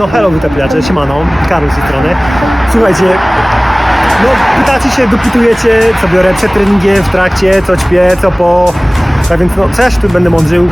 No hello wytapiacze, siemano, Karol z tej strony. Słuchajcie, no pytacie się, dopytujecie, co biorę przed treningiem, w trakcie, co ćpię, co po... Tak więc no, co ja tu będę mądrzył?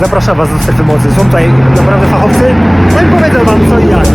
Zapraszam Was do strefy mocy. Są tutaj naprawdę fachowcy, no i powiedzą Wam co i jak.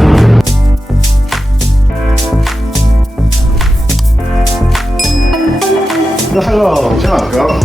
No hello. Siemanko.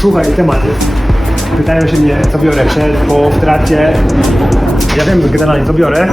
Słuchaj, temat jest. Pytają się mnie, co biorę przed, po, w trakcie. Ja wiem generalnie, co biorę.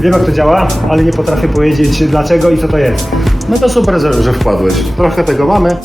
Wiem, jak to działa, ale nie potrafię powiedzieć dlaczego i co to jest. No to super, że, że wpadłeś. Trochę tego mamy.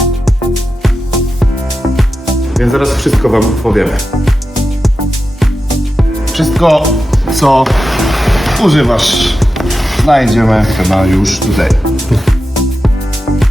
Więc zaraz wszystko wam powiemy. Wszystko, co używasz, znajdziemy chyba już tutaj.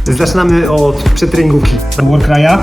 Zaczynamy od przetreningówki. Warcry'a.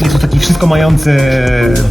Jest to taki wszystko mający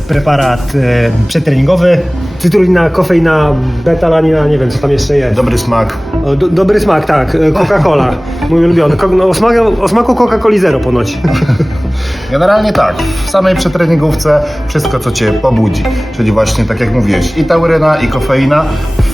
preparat e, przetreningowy. Cytrulina, kofeina, betalanina, nie wiem co tam jeszcze jest. Dobry smak. O, do, dobry smak, tak. e, Coca-Cola. Mój ulubiony. Ko- no, o, smaku, o smaku Coca-Coli Zero ponoć. Generalnie tak, w samej przetreningówce wszystko, co Cię pobudzi. Czyli właśnie tak jak mówiłeś, i tauryna, i kofeina.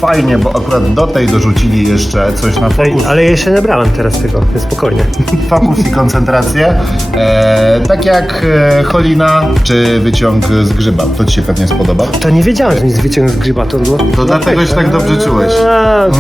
Fajnie, bo akurat do tej dorzucili jeszcze coś na Ej, fokus. ale jeszcze nie brałem teraz tego, więc spokojnie. fokus i koncentrację. E, tak jak e, cholina czy wyciąg z grzyba. To Ci się pewnie spodoba. To nie wiedziałem, że nic wyciągnął z grzyba. To, no, To dlatego się tak dobrze czułeś. A, E,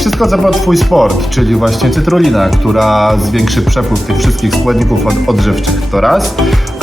wszystko co ma Twój sport, czyli właśnie cytrulina, która zwiększy przepływ tych wszystkich składników od, odżywczych to raz,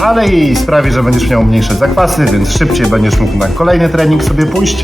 ale i sprawi, że będziesz miał mniejsze zakwasy, więc szybciej będziesz mógł na kolejny trening sobie pójść.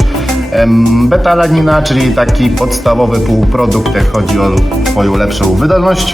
Betalanina, czyli taki podstawowy półprodukt, jak chodzi o Twoją lepszą wydolność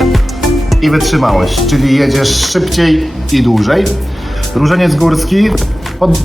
i wytrzymałość, czyli jedziesz szybciej i dłużej. Różeniec górski, pod,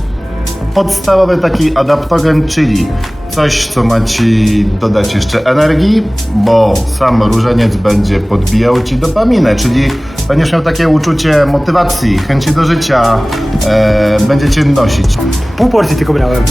podstawowy taki adaptogen, czyli coś, co ma Ci dodać jeszcze energii, bo sam różeniec będzie podbijał Ci dopaminę, czyli będziesz miał takie uczucie motywacji, chęci do życia, e, będzie Cię nosić. pół porcji tylko brałem.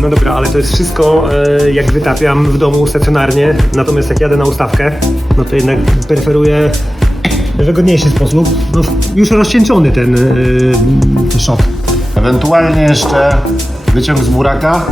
No dobra, ale to jest wszystko e, jak wytapiam w domu stacjonarnie, natomiast jak jadę na ustawkę, no to jednak preferuję wygodniejszy sposób. No, już rozcieńczony ten e, shot. Ewentualnie jeszcze wyciąg z buraka,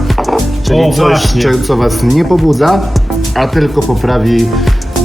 czyli O, coś, właśnie. cze- co Was nie pobudza, a tylko poprawi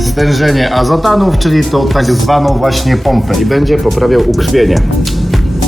stężenie azotanów, czyli tą tak zwaną właśnie pompę i będzie poprawiał ukrwienie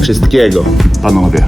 wszystkiego, panowie.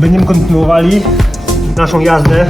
Będziemy kontynuowali naszą jazdę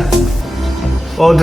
od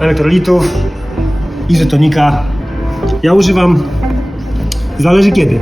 elektrolitów, izotonika. Ja używam, zależy kiedy.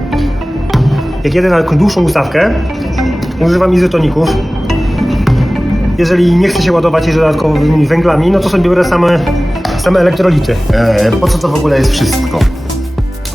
Jak jedę na dłuższą ustawkę, używam izotoników. Jeżeli nie chcę się ładować jeszcze dodatkowymi węglami, no to sobie biorę same, same elektrolity. E, po co to w ogóle jest wszystko?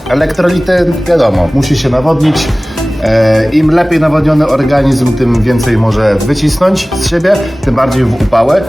Elektrolity, wiadomo, musi się nawodnić. E, Im lepiej nawodniony organizm, tym więcej może wycisnąć z siebie, tym bardziej w upałę.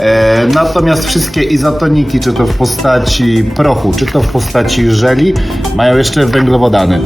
E, Natomiast wszystkie izotoniki, czy to w postaci prochu, czy to w postaci żeli, mają jeszcze węglowodany.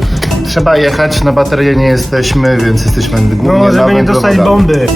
Trzeba jechać, na baterię nie jesteśmy, więc jesteśmy głównie No, na żeby nie dostać bomby.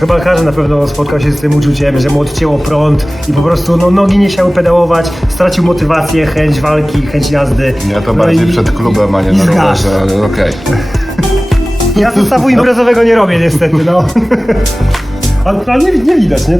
Chyba każdy na pewno spotkał się z tym uczuciem, że mu odcięło prąd i po prostu no, nogi nie chciały pedałować, stracił motywację, chęć walki, chęć jazdy. Ja to No bardziej i- przed klubem, a nie i na zgasz. rowerze, ale okej. Ja zestawu imprezowego nie robię niestety, no. Ale, ale nie, nie widać, nie?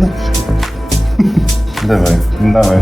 Dawaj, dawaj.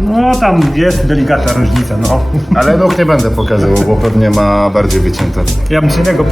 No tam jest delikatna różnica, no. Ale nóg nie będę pokazywał, bo pewnie ma bardziej wycięte. Ja bym się tego...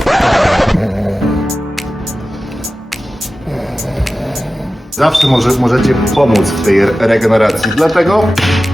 Zawsze może, możecie pomóc w tej re- regeneracji, dlatego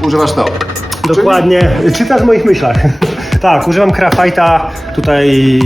używasz to. Dokładnie, czyta w moich myślach. tak, używam Krafajta, tutaj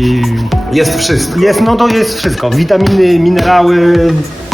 Jest wszystko. jest, no to jest wszystko. Witaminy, minerały,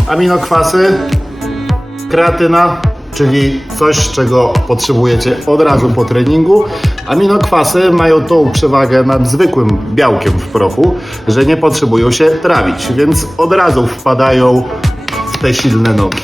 Aminokwasy, kreatyna, czyli coś, czego potrzebujecie od razu po treningu. Aminokwasy mają tą przewagę nad zwykłym białkiem w prochu, że nie potrzebują się trawić, więc od razu wpadają w te silne nogi.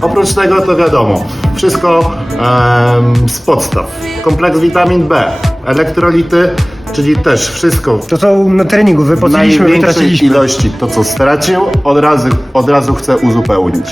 Oprócz tego to wiadomo, wszystko em, z podstaw. Kompleks witamin B, elektrolity, czyli też wszystko to co na treningu w wypociliśmy, największej wytraciliśmy. ilości to, co stracił, od razu, od razu chcę uzupełnić.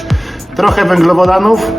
Trochę węglowodanów,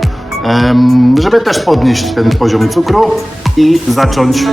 żeby też podnieść ten poziom cukru i zacząć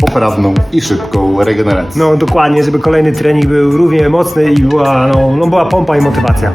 poprawną i szybką regenerację. No dokładnie, żeby kolejny trening był równie mocny i była, no, no była pompa i motywacja.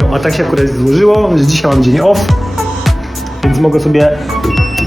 No a tak się akurat złożyło, że dzisiaj mam dzień off, więc mogę sobie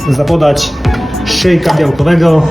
zapodać szejka białkowego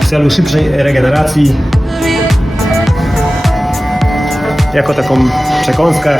w celu szybszej regeneracji. Jako taką przekąskę,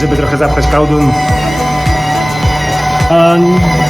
żeby trochę zapchać kałdun, a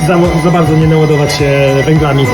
za, za bardzo nie naładować się węglami.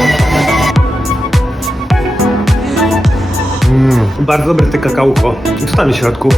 Mm, bardzo dobre te kakałko. Co tam w środku?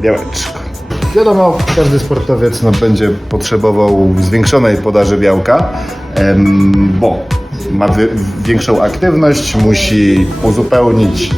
Białeczko. Wiadomo, każdy sportowiec no, będzie potrzebował zwiększonej podaży białka, em, bo ma wy, większą aktywność, musi uzupełnić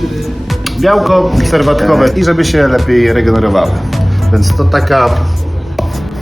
białko serwatkowe i żeby się lepiej regenerowały. Więc to taka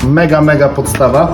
mega, mega podstawa,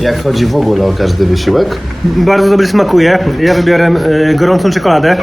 jak chodzi w ogóle o każdy wysiłek. Bardzo dobry smakuje. Ja wybiorę y, gorącą czekoladę.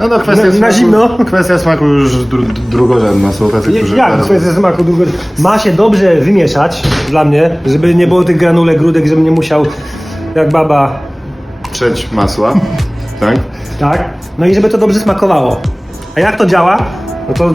No no, kwestia, Na- na smaku, zimno. kwestia smaku już dru, drugorzędna. Są tacy, którzy Jak bardzo- to jest smaku długo? Ma się dobrze wymieszać dla mnie, żeby nie było tych granulek, grudek, żebym nie musiał jak baba, trzeć masła, tak? tak? No i żeby to dobrze smakowało. A jak to działa? No to,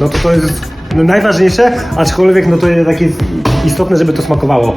no to, to jest no najważniejsze, aczkolwiek no to jest takie istotne, żeby to smakowało.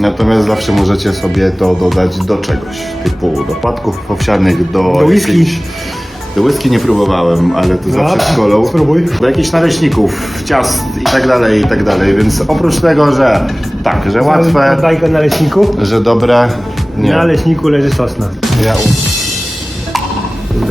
Natomiast zawsze możecie sobie to dodać do czegoś, typu do płatków owsianych, do... Do whisky. jakichś- Do whisky nie próbowałem, ale to zawsze z kolą. spróbuj. Do jakichś naleśników, ciast i tak dalej, i tak dalej. Więc oprócz tego, że tak, że łatwe, go na leśniku. że dobre, nie. Na leśniku leży sosna. Ja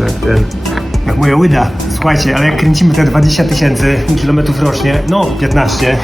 Jak ten. Jak moja łyda. Słuchajcie, ale jak kręcimy te 20 tysięcy kilometrów rocznie, no 15,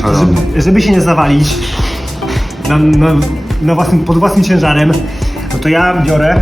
szalony. żeby, żeby się nie zawalić na, na, na własnym, pod własnym ciężarem, no to ja biorę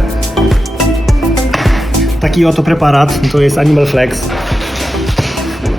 taki oto preparat, to jest Animal Flex,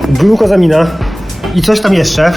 glukozamina i coś tam jeszcze.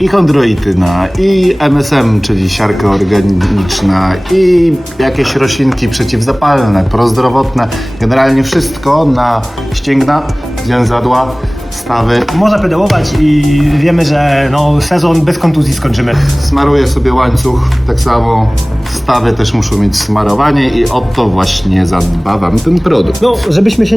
I chondroityna, i MSM, czyli siarka organiczna, i jakieś roślinki przeciwzapalne, prozdrowotne. Generalnie wszystko na ścięgna, zwięzadła, stawy. Można pedałować i wiemy, że no, sezon bez kontuzji skończymy. Smaruję sobie łańcuch, tak samo stawy też muszą mieć smarowanie i o to właśnie zadbawam ten produkt. No, żebyśmy się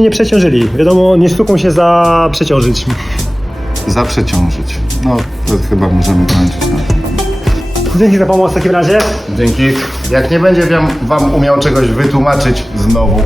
nie przeciążyli. Wiadomo, nie sztuką się za przeciążyć. Zaprzeciążyć. No, to chyba możemy kończyć. No. Dzięki za pomoc w takim razie. Dzięki. Jak nie będzie wam, wam umiał czegoś wytłumaczyć znowu,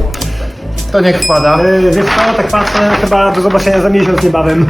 to niech wpada. Yy, wiesz co, tak patrzę, chyba do zobaczenia za miesiąc niebawem.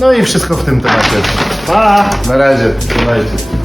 No i wszystko w tym temacie. Pa! Na razie. Trzymajcie.